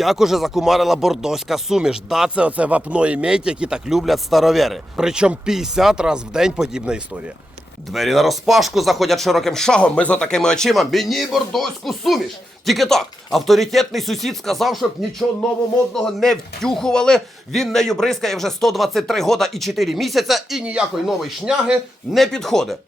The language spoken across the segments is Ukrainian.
як уже закумарила бордоська суміш. Да, це оце вапно і медь, які так люблять старовери. Причому 50 раз в день подібна історія. Двері на розпашку заходять широким шагом. Ми за такими очима мені бордоську суміш. Тільки так, авторитетний сусід сказав, щоб нічого новомодного не втюхували. Він нею бризкає вже 123 года і 4 місяця, і ніякої нової шняги не підходить.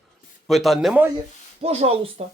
Питань немає? Пожалуйста.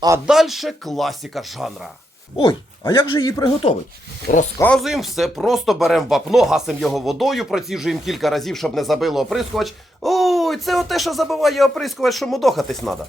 А далі класика жанра. Ой, а як же її приготовить? Розказуємо, все просто беремо вапно, гасимо його водою, проціжуємо кілька разів, щоб не забило оприскувач. Ой, це оте, що забиває оприскувач, що мудохатись треба.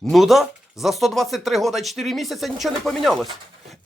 Ну да, за 123 года і 4 місяці нічого не помінялось.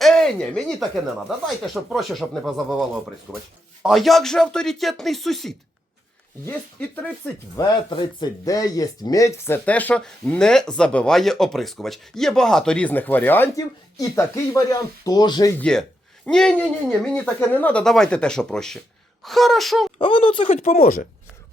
Е, ні, мені таке не треба. Дайте, щоб проще, щоб не позабивало оприскувач. А як же авторитетний сусід? Є і 30В, 30D, є медь, все те, що не забиває оприскувач. Є багато різних варіантів, і такий варіант теж є. Ні, ні, ні, ні, мені таке не треба, давайте те, що проще. Хорошо, а воно це хоч поможе.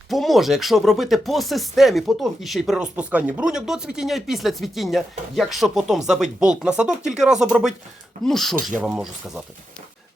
Поможе, якщо обробити по системі, потім і ще й при розпусканні бруньок до цвітіння і після цвітіння. Якщо потім забить болт на садок, тільки раз обробить. Ну що ж я вам можу сказати?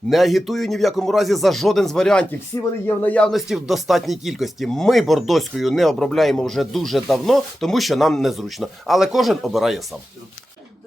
Не агітую ні в якому разі за жоден з варіантів. Всі вони є в наявності в достатній кількості. Ми бордоською не обробляємо вже дуже давно, тому що нам незручно. Але кожен обирає сам.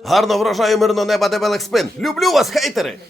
Гарно врожаю мирного неба дебелих спин. Люблю вас, хейтери!